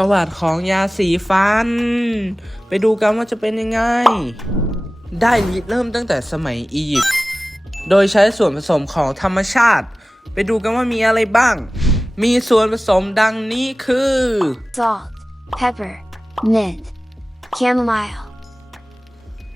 ประวัติของยาสีฟัน ไปดูกันว่าจะเป็นยังไง ได้ริเริ่มตั้งแต่สมัยอียิปต์ โดยใช้ส่วนผสมของธรรมชาติ ไปดูกันว่ามีอะไรบ้าง มีส่วนผสมดังนี้คือ salt, pepper, mint, chamomile,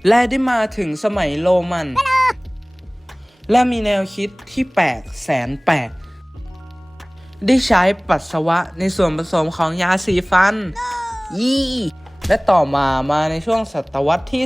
และได้มาถึงสมัยโรมัน และมีแนวคิดที่แปลกแสนแปลก ได้ใช้ปัสสาวะในส่วนผสมของยาสีฟัน ยี่และต่อมามาในช่วงศตวรรษที่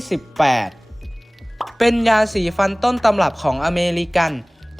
18 เป็นยาสีฟันต้นตำรับของอเมริกัน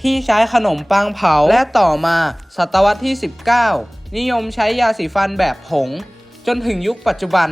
ที่ใช้ขนมปังเผา และต่อมาศตวรรษที่ 19 นิยมใช้ยาสีฟันแบบผง จนถึงยุคปัจจุบัน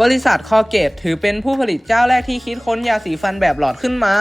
บริษัทคอเกตถือเป็นผู้ผลิตเจ้าแรกที่คิดค้นยาสีฟันแบบหลอดขึ้นมา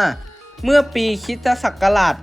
เมื่อปีคริดศักราช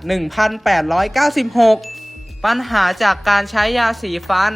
1896 ปัญหาจากการใช้ยาสีฟัน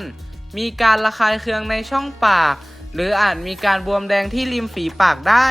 มีการระคายเคืองในช่องปาก หรืออาจมีการบวมแดงที่ริมฝีปากได้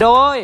โดย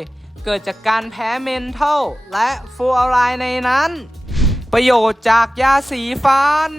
เกิดจากการแพ้เมนเทลและฟูออไรในนั้น ประโยชน์จากยาสีฟัน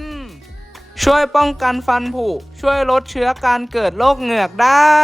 ช่วยป้องกันฟันผุ ช่วยลดเชื้อการเกิดโรคเหงือกได้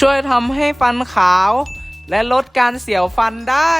ช่วยทำให้ฟันขาว และลดการเสียวฟันได้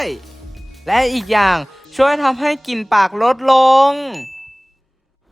และอีกอย่างช่วยทำให้กลิ่นปากลดลง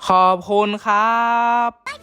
ขอบคุณครับ